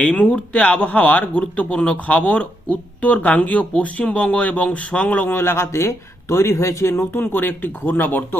এই মুহূর্তে আবহাওয়ার গুরুত্বপূর্ণ খবর, উত্তর গাঙ্গীয়, পশ্চিমবঙ্গ এবং সংলগ্ন এলাকাতে তৈরি হয়েছে নতুন করে একটি ঘূর্ণাবর্ত।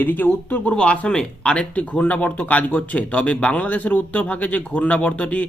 এদিকে উত্তর পূর্ব আসামে আরেকটি ঘূর্ণাবর্ত কাজ করছে। তবে বাংলাদেশের উত্তর ভাগে যে ঘূর্ণাবর্তটি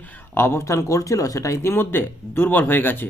অবস্থান করছিল, সেটা ইতিমধ্যে দুর্বল হয়ে গেছে।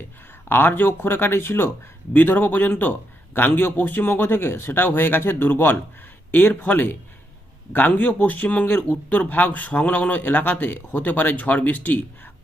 আর যে অক্ষরেখাটি ছিল বিদর্ভ পর্যন্ত, গাঙ্গীয় পশ্চিমবঙ্গ থেকে, সেটাও হয়ে গেছে দুর্বল। এর ফলে গাঙ্গীয় পশ্চিমবঙ্গের উত্তর ভাগ সংলগ্ন এলাকাতে হতে পারে ঝড় বৃষ্টি।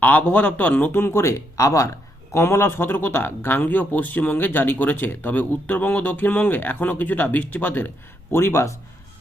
আবহাওয়া দপ্তর নতুন করে আবার কমলা সতর্কতা গাঙ্গীয় পশ্চিমবঙ্গে জারি করেছে। তবে উত্তরবঙ্গ, দক্ষিণবঙ্গে এখনও কিছুটা বৃষ্টিপাতের পরিবেশ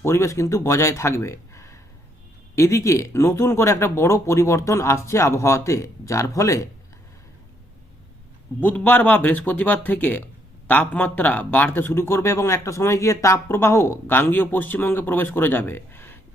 পরিবেশ কিন্তু বজায় থাকবে। এদিকে নতুন করে একটা বড় পরিবর্তন আসছে আবহাওয়াতে, যার ফলে বুধবার বা বৃহস্পতিবার থেকে তাপমাত্রা বাড়তে শুরু করবে এবং একটা সময় গিয়ে তাপপ্রবাহ গাঙ্গীয় পশ্চিমবঙ্গে প্রবেশ করে যাবে।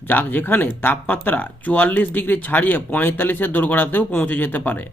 যা যেখানে তাপমাত্রা চুয়াল্লিশ ডিগ্রি ছাড়িয়ে পঁয়তাল্লিশের দোরগোড়াতেও পৌঁছে যেতে পারে।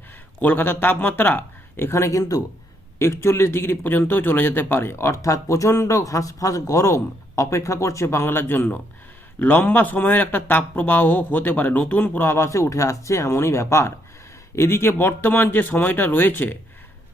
কলকাতার তাপমাত্রা এখানে কিন্তু একচল্লিশ ডিগ্রি পর্যন্তও চলে যেতে পারে। অর্থাৎ প্রচণ্ড হাঁসফাঁস গরম অপেক্ষা করছে বাংলার জন্য। লম্বা সময়ের একটা তাপপ্রবাহ হতে পারে। নতুন পূর্বাভাসে উঠে আসছে এমনই ব্যাপার। এদিকে বর্তমান যে সময়টা রয়েছে,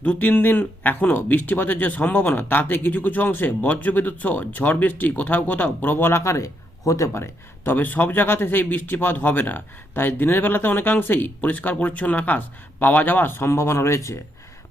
দু তিন দিন এখনও বৃষ্টিপাতের যে সম্ভাবনা, তাতে কিছু কিছু অংশে বজ্রবিদ্যুৎ সহ ঝড় বৃষ্টি কোথাও কোথাও প্রবল আকারে হতে পারে। তবে সব জায়গাতে সেই বৃষ্টিপাত হবে না। তাই দিনের বেলাতে অনেকাংশেই পরিষ্কার পরিচ্ছন্ন আকাশ পাওয়া যাওয়ার সম্ভাবনা রয়েছে।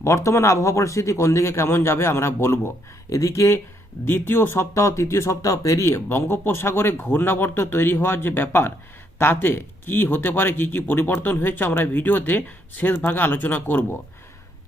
বর্তমান আবহাওয়া পরিস্থিতি কোন দিকে কেমন যাবে আমরা বলব। এদিকে দ্বিতীয় সপ্তাহ, তৃতীয় সপ্তাহ পেরিয়ে বঙ্গোপসাগরে ঘূর্ণাবর্ত তৈরি হওয়ার যে ব্যাপার, তাতে কি হতে পারে, কি কি পরিবর্তন হয়েছে আমরা ভিডিওতে শেষ ভাগে আলোচনা করব।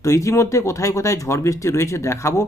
তো ইতিমধ্যে কোথায় কোথায় ঝড় বৃষ্টি রয়েছে দেখাবো।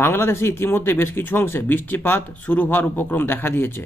বাংলাদেশে ইতিমধ্যে বেশ কিছু অংশে বৃষ্টিপাত শুরু হওয়ার উপক্রম দেখা দিয়েছে।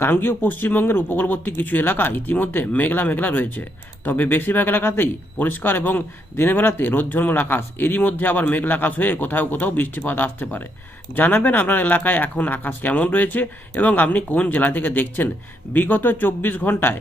গাঙ্গীয় পশ্চিমবঙ্গের উপকূলবর্তী কিছু এলাকা ইতিমধ্যে মেঘলা মেঘলা রয়েছে। তবে বেশিরভাগ এলাকাতেই পরিষ্কার এবং দিনের বেলাতে রোদ ঝলমল আকাশ। এরই মধ্যে আবার মেঘলা আকাশ হয়ে কোথাও কোথাও বৃষ্টিপাত আসতে পারে। জানাবেন আপনার এলাকায় এখন আকাশ কেমন রয়েছে এবং আপনি কোন জেলা থেকে দেখছেন। বিগত চব্বিশ ঘন্টায়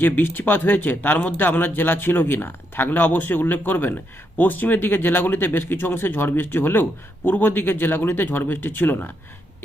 যে বৃষ্টিপাত হয়েছে, তার মধ্যে আপনার জেলা ছিল কি না? থাকলে অবশ্যই উল্লেখ করবেন। পশ্চিমের দিকের জেলাগুলিতে বেশ কিছু অংশে ঝড় বৃষ্টি হলেও পূর্ব দিকের জেলাগুলিতে ঝড় বৃষ্টি ছিল না।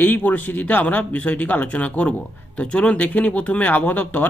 এই পরিস্থিতিতে আমরা বিষয়টিকে আলোচনা করব। তো চলুন দেখে নিই প্রথমে আবহাওয়া দপ্তর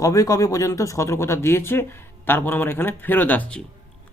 কবে কবে পর্যন্ত সতর্কতা দিয়েছে, তারপর আমরা এখানে ফেরত আসছি।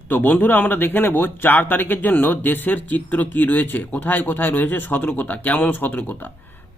তো বন্ধুরা, আমরা দেখে নেব চার তারিখের জন্য দেশের চিত্র কি রয়েছে, কোথায় কোথায় রয়েছে সতর্কতা, কেমন সতর্কতা।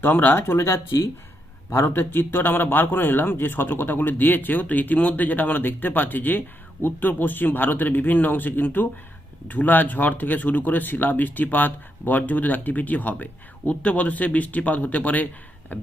তো আমরা চলে যাচ্ছি ভারতের চিত্রটা আমরা বার করে নিলাম, যে সতর্কতাগুলি দিয়েছে। তো ইতিমধ্যে যেটা আমরা দেখতে পাচ্ছি যে, উত্তর পশ্চিম ভারতের বিভিন্ন অংশে কিন্তু ঝুলা ঝড় থেকে শুরু করে শিলা বৃষ্টিপাত, বজ্রবিদ্যুৎ অ্যাক্টিভিটি হবে। উত্তরপ্রদেশে বৃষ্টিপাত হতে পারে,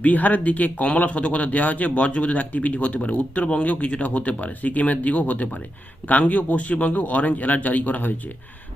বিহারের দিকে কমলা সতর্কতা দেওয়া হয়েছে, বজ্রবিদ্যুৎ অ্যাক্টিভিটি হতে পারে। উত্তরবঙ্গেও কিছুটা হতে পারে, সিকিমের দিকেও হতে পারে। গাঙ্গীয় পশ্চিমবঙ্গেও অরেঞ্জ অ্যালার্ট জারি করা হয়েছে।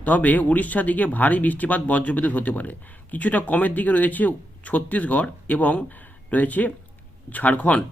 তবে উড়িষ্যার দিকে ভারী বৃষ্টিপাত, বজ্রবিদ্যুৎ হতে পারে। কিছুটা কমের দিকে রয়েছে ছত্তিশগড় এবং রয়েছে ঝাড়খণ্ড।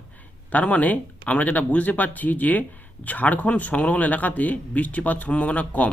তার মানে আমরা যেটা বুঝতে পারছি যে ঝাড়খণ্ড সংলগ্ন এলাকাতে বৃষ্টিপাত সম্ভাবনা কম।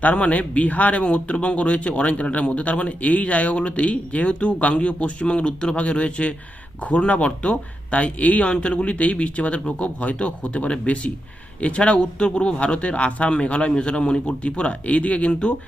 তার মানে বিহার এবং উত্তরবঙ্গ রয়েছে অরেঞ্জ অ্যালার্টের মধ্যে। তার মানে এই জায়গাগুলোতেই যেহেতু গাঙ্গীয় পশ্চিমবঙ্গের উত্তরভাগে রয়েছে ঘূর্ণাবর্ত, তাই এই অঞ্চলগুলিতেই বৃষ্টিপাতের প্রকোপ হয়তো হতে পারে বেশি। এছাড়া উত্তর পূর্ব ভারতের আসাম, মেঘালয়, মিজোরাম, মণিপুর, ত্রিপুরা এই দিকে কিন্তু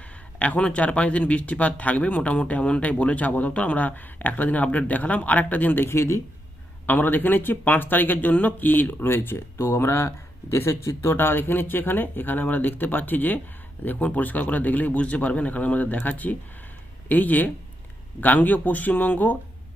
এখনও চার পাঁচ দিন বৃষ্টিপাত থাকবে। মোটামুটি এমনটাই বলেছে আবহাওয়া দপ্তর। আমরা একটা দিন আপডেট দেখালাম। আর একটা দিন দেখিয়ে দিই। আমরা দেখে নিচ্ছি পাঁচ তারিখের জন্য কি রয়েছে। তো আমরা দেশের চিত্রটা দেখে নিচ্ছি এখানে। এখানে আমরা দেখতে পাচ্ছি যে, দেখুন, পরিষ্কার করে দেখলেই বুঝতে পারবেন। এখানে আমাদের দেখাচ্ছি এই যে গাঙ্গীয় পশ্চিমবঙ্গ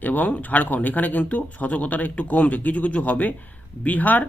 এবং ঝাড়খণ্ড। এখানে কিন্তু সতর্কতাটা একটু কমছে। কিছু কিছু হবে। বিহার,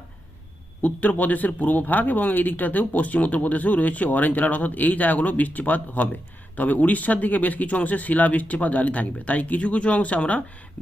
উত্তরপ্রদেশের পূর্বভাগ এবং এই দিকটাতেও পশ্চিম উত্তরপ্রদেশেও রয়েছে অরেঞ্জ অ্যালার্ট অর্থাৎ এই জায়গাগুলো বৃষ্টিপাত হবে। তবে উড়িষ্যার দিকে বেশ কিছু অংশে শিলা বৃষ্টিপাত জারি থাকবে। তাই কিছু কিছু অংশে আমরা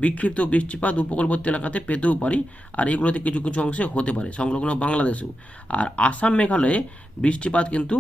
বিক্ষিপ্ত বৃষ্টিপাত উপকূলবর্তী এলাকাতে পেতেও পারি, আর এগুলোতে কিছু কিছু অংশে হতে পারে, সংলগ্ন বাংলাদেশেও। আর আসাম মেঘালয়ে বৃষ্টিপাত কিন্তু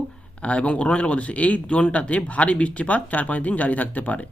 এবং অরুণাচল প্রদেশে এই জোনটাতে ভারী বৃষ্টিপাত চার পাঁচ দিন জারি থাকতে পারে।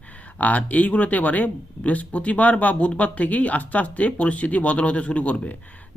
আর এইগুলোতে এবারে বৃহস্পতিবার বা বুধবার থেকেই আস্তে আস্তে পরিস্থিতি বদল হতে শুরু করবে।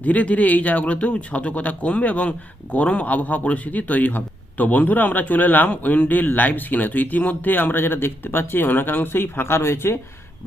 ধীরে ধীরে এই জায়গাগুলোতেও সতর্কতা কমবে এবং গরম আবহাওয়া পরিস্থিতি তৈরি হবে। তো বন্ধুরা, আমরা চলে এলাম উইন্ডি লাইভ স্ক্রিনে তো ইতিমধ্যে আমরা যেটা দেখতে পাচ্ছি, অনেকাংশেই ফাঁকা রয়েছে।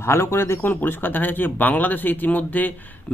ভালো করে দেখুন, পরিষ্কার দেখা যাচ্ছে বাংলাদেশে ইতিমধ্যে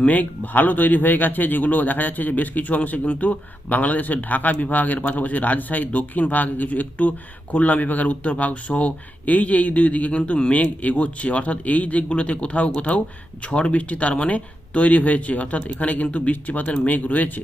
মেঘ ভালো তৈরি হয়ে গেছে, যেগুলো দেখা যাচ্ছে যে বেশ কিছু অংশে কিন্তু বাংলাদেশের ঢাকা বিভাগের পাশাপাশি রাজশাহী, দক্ষিণ ভাগে কিছু একটু খুলনা বিভাগের উত্তর ভাগ সহ এই যে এই দুই দিকে কিন্তু মেঘ এগোচ্ছে। অর্থাৎ এই দিকগুলোতে কোথাও কোথাও ঝড় বৃষ্টি তার মানে তৈরি হয়েছে। অর্থাৎ এখানে কিন্তু বৃষ্টিপাতের মেঘ রয়েছে।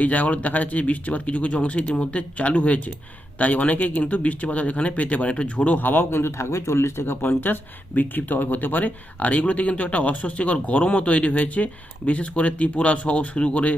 এই জায়গাগুলো দেখা যাচ্ছে যে বৃষ্টিপাত কিছু কিছু অংশে ইতিমধ্যে চালু হয়েছে। তাই অনেকে কিন্তু বৃষ্টিপাত এখানে পেতে পারে, একটু ঝোড়ো হাওয়াও কিন্তু থাকবে, চল্লিশ থেকে পঞ্চাশ বিক্ষিপ্তভাবে হতে পারে। আর এগুলোতে কিন্তু একটা অস্বস্তিকর গরমও তৈরি হয়েছে, বিশেষ করে ত্রিপুরা সহ শুরু করে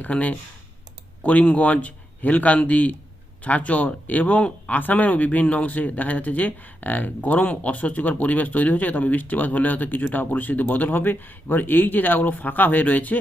এখানে করিমগঞ্জ, হেলকান্দি ছাচর এবং আসামেরও বিভিন্ন অংশে দেখা যাচ্ছে যে গরম অস্বস্তিকর পরিবেশ তৈরি হয়েছে। তবে বৃষ্টিপাত হলে হয়তো কিছুটা পরিস্থিতি বদল হবে। এবার এই যে জায়গাগুলো ফাঁকা হয়ে রয়েছে,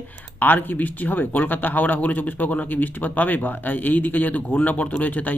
আর কি বৃষ্টি হবে? কলকাতা, হাওড়া, হুগলি, চব্বিশ পরগনা কি বৃষ্টিপাত পাবে? বা এই দিকে যেহেতু ঘূর্ণাবর্ত রয়েছে, তাই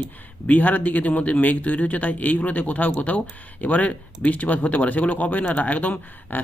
বিহারের দিকে ইতিমধ্যে মেঘ তৈরি হয়েছে, তাই এইগুলোতে কোথাও কোথাও এবারে বৃষ্টিপাত হতে পারে। সেগুলো কবে? না একদম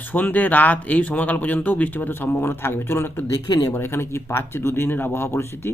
সন্ধে, রাত এই সময়কাল পর্যন্ত বৃষ্টিপাতের সম্ভাবনা থাকবে। চলুন একটু দেখে নিই এবার, এখানে কি পাচ্ছে দুদিনের আবহাওয়া পরিস্থিতি।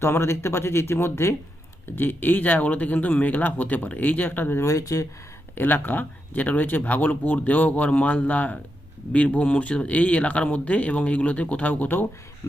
তো আমরা দেখতে পাচ্ছি যে ইতিমধ্যে যে এই জায়গাগুলোতে কিন্তু মেঘলা হতে পারে। এই যে একটা রয়েছে এলাকা, যেটা রয়েছে ভাগলপুর, দেওঘর, মালদা, বীরভূম, মুর্শিদাবাদ, এই এলাকার মধ্যে এবং এইগুলোতে কোথাও কোথাও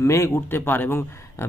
মেঘ উঠতে পারে এবং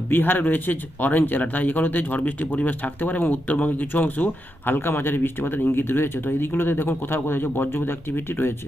বিহারে রয়েছে অরেঞ্জ অ্যালার্ট তাই এগুলোতে ঝড় বৃষ্টির পরিবেশ থাকতে পারে এবং উত্তরবঙ্গের কিছু অংশ হালকা মাঝারি বৃষ্টিপাতের ইঙ্গিত রয়েছে। তো এই দিকগুলোতে দেখুন কোথাও কোথাও যে বজ্রপাত অ্যাক্টিভিটি রয়েছে।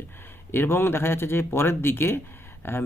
এবং দেখা যাচ্ছে যে পরের দিকে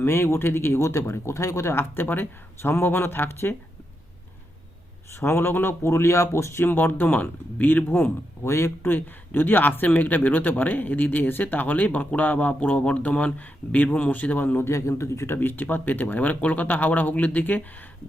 মেঘ উঠে দিকে এগোতে পারে, কোথায় কোথায় আসতে পারে সম্ভাবনা থাকছে। সংলগ্ন পুরুলিয়া, পশ্চিম বর্ধমান, বীরভূম হয়ে একটু যদি আসে মেঘটা বেরোতে পারে এদিক দিয়ে এসে, তাহলেই বাঁকুড়া বা পূর্ব বর্ধমান, বীরভূম, মুর্শিদাবাদ, নদীয়া কিন্তু কিছুটা বৃষ্টিপাত পেতে পারে। এবারে কলকাতা, হাওড়া, হুগলির দিকে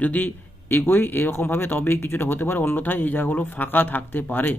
যদি এগোই এরকমভাবে, তবেই কিছুটা হতে পারে। অন্যথায় এই জায়গাগুলো ফাঁকা থাকতে পারে।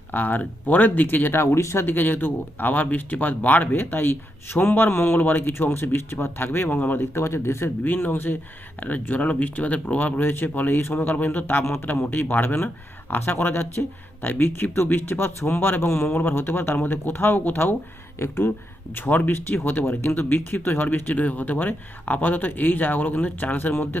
আর পরের দিকে যেটা, উড়িষ্যার দিকে যেহেতু আবার বৃষ্টিপাত বাড়বে, তাই সোমবার, মঙ্গলবারে কিছু অংশে বৃষ্টিপাত থাকবে এবং আমরা দেখতে পাচ্ছি দেশের বিভিন্ন অংশে একটা জোরালো বৃষ্টিপাতের প্রভাব রয়েছে, ফলে এই সময়কাল পর্যন্ত তাপমাত্রা মোটেই বাড়বে না আশা করা যাচ্ছে। তাই বিক্ষিপ্ত বৃষ্টিপাত সোমবার এবং মঙ্গলবার হতে পারে, তার মধ্যে কোথাও কোথাও একটু ঝড় বৃষ্টি হতে পারে, কিন্তু বিক্ষিপ্ত ঝড় বৃষ্টি হতে পারে। আপাতত এই জায়গাগুলো কিন্তু চান্সের মধ্যে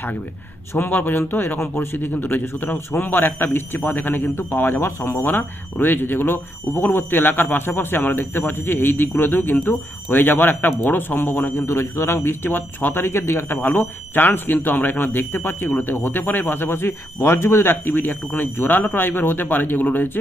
থাকবে। সোমবার পর্যন্ত এরকম পরিস্থিতি কিন্তু রয়েছে। সুতরাং সোমবার একটা বৃষ্টিপাত এখানে কিন্তু পাওয়া যাওয়ার সম্ভাবনা রয়েছে, যেগুলো উপকূলবর্তী এলাকার পাশাপাশি আমরা দেখতে পাচ্ছি যে এই দিকগুলোতেও কিন্তু হয়ে যাওয়ার একটা বড় সম্ভাবনা কিন্তু রয়েছে। সুতরাং বৃষ্টিপাত ছ তারিখের দিকে একটা ভালো চান্স কিন্তু আমরা এখানে দেখতে পাচ্ছি। এগুলোতে হতে পারে। পাশাপাশি বজ্রবিদ্যুৎ অ্যাক্টিভিটি একটুখানি জোরালো টাইপের হতে পারে, যেগুলো রয়েছে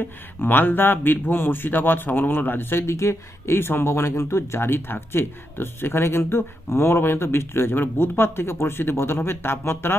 মালদা, বীরভূম, মুর্শিদাবাদ, সংলগ্ন রাজশাহীর দিকে। এই সম্ভাবনা কিন্তু জারি থাকছে। তো সেখানে কিন্তু মঙ্গল পর্যন্ত বৃষ্টি রয়েছে। এবার বুধবার থেকে পরিস্থিতি বদল হবে, তাপমাত্রা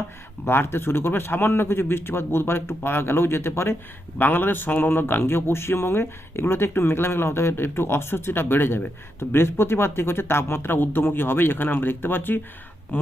বাড়তে শুরু করবে। সামান্য কিছু বৃষ্টিপাত বুধবার একটু পাওয়া গেলেও যেতে পারে। বাংলাদেশ সংলগ্ন গাঙ্গেয়, পশ্চিমবঙ্গে এগুলোতে একটু মেঘলা মেঘলা হতে হবে, একটু অস্বস্তিটা বেড়ে যাবে। তো বৃহস্পতিবার থেকে হচ্ছে তাপমাত্রা ঊর্ধ্বমুখী হবে, যেখানে আমরা দেখতে পাচ্ছি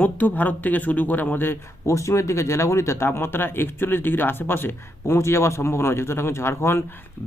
মধ্য ভারত থেকে শুরু করে আমাদের পশ্চিমের দিকে জেলাগুলিতে তাপমাত্রা একচল্লিশ ডিগ্রি আশেপাশে পৌঁছে যাওয়ার সম্ভাবনা রয়েছে। সুতরাং ঝাড়খণ্ড,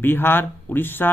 বিহার, উড়িষ্যা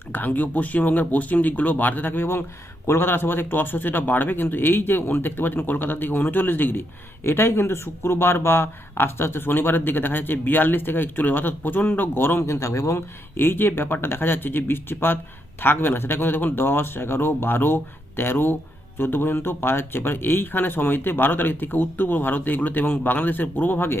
গাঙ্গীয় পশ্চিমবঙ্গের পশ্চিম দিকগুলো বাড়তে থাকবে এবং কলকাতার আশেপাশে একটু অস্বস্তিটা বাড়বে। কিন্তু এই যে দেখতে পাচ্ছেন কলকাতার দিকে উনচল্লিশ ডিগ্রি, এটাই কিন্তু শুক্রবার বা আস্তে আস্তে শনিবারের দিকে দেখা যাচ্ছে বিয়াল্লিশ থেকে একচল্লিশ, অর্থাৎ প্রচণ্ড গরম কিন্তু থাকবে এবং এই যে ব্যাপারটা দেখা যাচ্ছে যে বৃষ্টিপাত থাকবে না, সেটা কিন্তু দেখুন দশ, এগারো, বারো, তেরো, চোদ্দ পর্যন্ত পাওয়া যাচ্ছে। এবার এইখানে সময়তে বারো তারিখ থেকে উত্তর পূর্ব ভারতে এগুলোতে এবং বাংলাদেশের পূর্বভাগে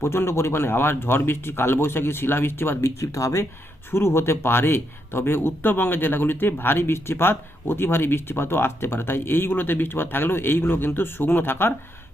প্রচণ্ড পরিমাণে। আবার ঝড় বৃষ্টি, কালবৈশাখী শিলা বৃষ্টিপাত বিক্ষিপ্ত হবে, শুরু হতে পারে। তবে উত্তরবঙ্গের জেলাগুলিতে ভারী বৃষ্টিপাত, অতি ভারী বৃষ্টিপাতও আসতে পারে। তাই এইগুলোতে বৃষ্টিপাত থাকলেও এইগুলো কিন্তু শুকনো থাকার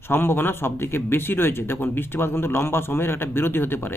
সম্ভাবনা সবথেকে বেশি রয়েছে। দেখুন, বৃষ্টিপাত কিন্তু লম্বা সময়ের একটা বিরতি হতে পারে।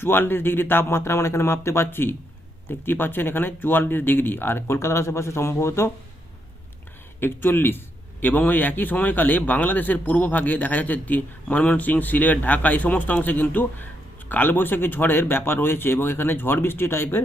চুয়াল্লিশ ডিগ্রি তাপমাত্রা আমরা এখানে মাপতে পাচ্ছি। দেখতেই পাচ্ছেন এখানে চুয়াল্লিশ ডিগ্রি। আর কলকাতার আশেপাশে সম্ভবত একচল্লিশ। এবং ওই একই সময়কালে বাংলাদেশের পূর্বভাগে দেখা যাচ্ছে ময়মনসিং সিলেট, ঢাকা এই সমস্ত অংশে কিন্তু কালবৈশাখী ঝড়ের ব্যাপার রয়েছে এবং এখানে ঝড় বৃষ্টি টাইপের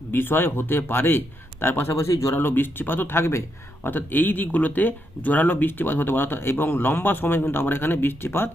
বিষয় হতে পারে। তার পাশাপাশি জোরালো বৃষ্টিপাতও থাকবে। অর্থাৎ এই দিকগুলোতে জোরালো বৃষ্টিপাত হতে পারে। অর্থাৎ এবং লম্বা সময় কিন্তু আমরা এখানে বৃষ্টিপাত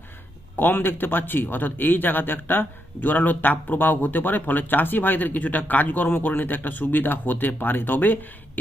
কম দেখতে পাচ্ছি। অর্থাৎ এই জায়গাতে একটা জোরালো তাপপ্রবাহ হতে পারে, ফলে চাষি ভাইদের কিছুটা কাজকর্ম করে নিতে একটা সুবিধা হতে পারে। তবে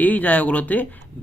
এই জায়গাগুলোতে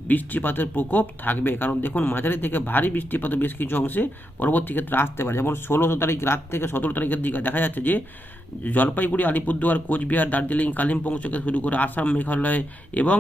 বৃষ্টিপাতের প্রকোপ থাকবে। কারণ দেখুন, মাঝারি থেকে ভারী বৃষ্টিপাত বেশ কিছু অংশে পরবর্তী ক্ষেত্রে আসতে পারে। যেমন ষোলোশো তারিখ রাত থেকে সতেরো তারিখের দিকে দেখা যাচ্ছে যে, জলপাইগুড়ি, আলিপুরদুয়ার, কোচবিহার, দার্জিলিং, কালিম্পং থেকে শুরু করে আসাম, মেঘালয় এবং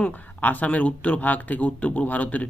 আসামের উত্তর ভাগ থেকে উত্তর পূর্ব ভারতের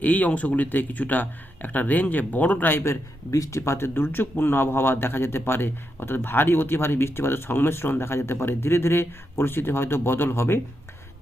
এই অংশগুলিতে কিছুটা একটা রেঞ্জে বড় টাইপের বৃষ্টিপাতের দুর্যোগপূর্ণ আবহাওয়া দেখা যেতে পারে, অর্থাৎ ভারী, অতি ভারী বৃষ্টিপাতের সংমিশ্রণ দেখা যেতে পারে। ধীরে ধীরে পরিস্থিতি হয়তো বদল হবে।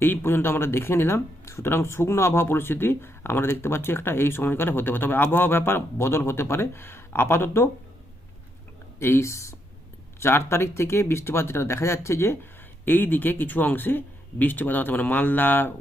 এই পর্যন্ত আমরা দেখে নিলাম। সুতরাং শুকনো আবহাওয়া পরিস্থিতি আমরা দেখতে পাচ্ছি একটা এই সময়কালে হতে পারে। তবে আবহাওয়া ব্যাপার বদল হতে পারে। আপাতত এই চার তারিখ থেকে বৃষ্টিপাত যেটা দেখা যাচ্ছে যে, এই দিকে কিছু অংশে বৃষ্টিপাত হতে পারে। মালদা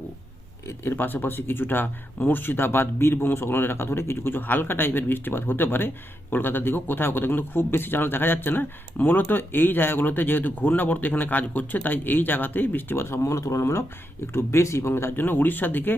এর পাশাপাশি কিছুটা মুর্শিদাবাদ, বীরভূম সংলগ্ন এলাকা ধরে কিছু কিছু হালকা টাইপের বৃষ্টিপাত হতে পারে। কলকাতার দিকেও কোথাও কোথাও কিন্তু খুব বেশি চান্স দেখা যাচ্ছে না। মূলত এই জায়গাগুলোতে যেহেতু ঘূর্ণাবর্ত এখানে কাজ করছে, তাই এই জায়গাতেই বৃষ্টিপাত সম্ভাবনা তুলনামূলক একটু বেশি এবং তার জন্য উড়িষ্যার দিকে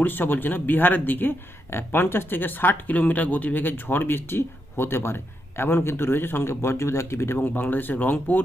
উড়িষ্যা বলছে না, বিহারের দিকে পঞ্চাশ থেকে ষাট কিলোমিটার গতিবেগে ঝড় বৃষ্টি হতে পারে। এমন কিন্তু রয়েছে সঙ্গে বজ্রবিদ্যুৎ অ্যাক্টিভিটি এবং বাংলাদেশের রংপুর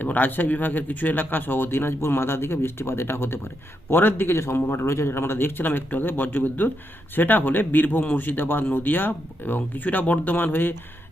এবং রাজশাহী বিভাগের কিছু এলাকা সহ দিনাজপুর, মাদার দিকে বৃষ্টিপাত এটা হতে পারে। পরের দিকে যে সম্ভাবনাটা রয়েছে, যেটা আমরা দেখছিলাম একটু আগে, বজ্রবিদ্যুৎ, সেটা হলে বীরভূম, মুর্শিদাবাদ, নদিয়া এবং কিছুটা বর্ধমান হয়ে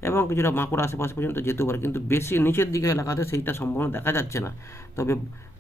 এবং কিছুটা বাঁকুড়া আশেপাশে পর্যন্ত যেতে পারে। কিন্তু বেশি নিচের দিকে এলাকাতে সেইটা সম্ভাবনা দেখা যাচ্ছে না। তবে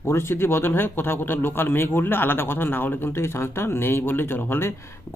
পরিস্থিতি বদল হয়ে কোথাও কোথাও লোকাল মেঘ উঠলে আলাদা কথা, না হলে কিন্তু এই চান্সটা নেই বললেই চলো। ফলে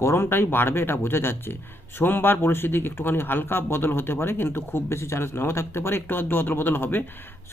গরমটাই বাড়বে এটা বোঝা যাচ্ছে। সোমবার পরিস্থিতি একটুখানি হালকা বদল হতে পারে, কিন্তু খুব বেশি চান্স নাও থাকতে পারে। একটু আধটু অদল বদল হবে।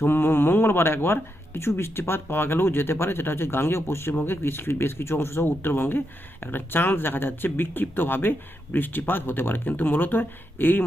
মঙ্গলবার একবার কিছু বৃষ্টিপাত পাওয়া গেলেও যেতে পারে, সেটা হচ্ছে গাঙ্গেয় পশ্চিমবঙ্গে বেশ- কিছু অংশ সহ উত্তরবঙ্গে একটা চান্স দেখা যাচ্ছে বিক্ষিপ্তভাবে বৃষ্টিপাত হতে পারে। কিন্তু মূলত এই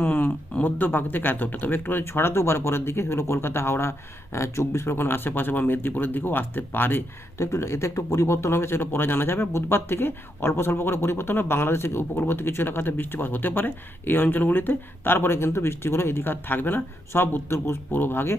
মধ্যভাগ থেকে এতটা। তবে একটু ছড়াতেও পারে পরের দিকে সেগুলো কলকাতা, হাওড়া চব্বিশ পরগনা আশেপাশে বা মেদিনীপুরের দিকেও আসতে পারে। তো একটু এতে একটু পরিবর্তন হবে, সেটা পরে জানা যাবে। বুধবার থেকে অল্প স্বল্প করে পরিবর্তন হবে। বাংলাদেশের উপকূলবর্তী কিছু এলাকাতে বৃষ্টিপাত হতে পারে এই অঞ্চলগুলিতে। তারপরে কিন্তু বৃষ্টিগুলো এদিকে আর থাকবে না। সব উত্তর পূর্ব ভাগে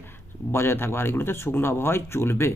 বজায় থাকবে। আর এগুলোতে শুকনো আবহাওয়ায় চলবে।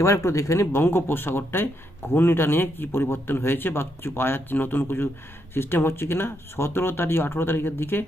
এবার একটু দেখে নিই বঙ্গোপসাগরটায় ঘূর্ণিটা নিয়ে কি পরিবর্তন হয়েছে বা কিছু পাওয়া যাচ্ছে, নতুন কিছু সিস্টেম হচ্ছে কি না সতেরো তারিখ, আঠেরো তারিখের দিকে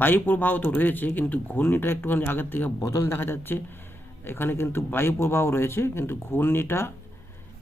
বায়ু প্রবাহ তো রয়েছে, কিন্তু ঘূর্ণিটা একটুখানি আগের থেকে বদল দেখা যাচ্ছে। এখানে কিন্তু বায়ু প্রবাহ রয়েছে, কিন্তু ঘূর্ণিটা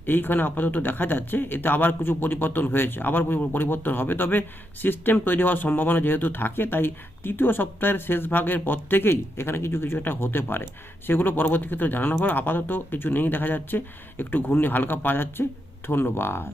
এইখানে আপাতত দেখা যাচ্ছে, এতে আবার কিছু পরিবর্তন হয়েছে, আবার পরিবর্তন হবে। তবে সিস্টেম তৈরি হওয়ার সম্ভাবনা যেহেতু থাকে, তাই তৃতীয় সপ্তাহের শেষ ভাগের পর থেকেই এখানে কিছু কিছু একটা হতে পারে। সেগুলো পরবর্তী ক্ষেত্রে জানানো হবে। আপাতত কিছু নেই দেখা যাচ্ছে। একটু ঘূর্ণি হালকা পাওয়া যাচ্ছে। ধন্যবাদ।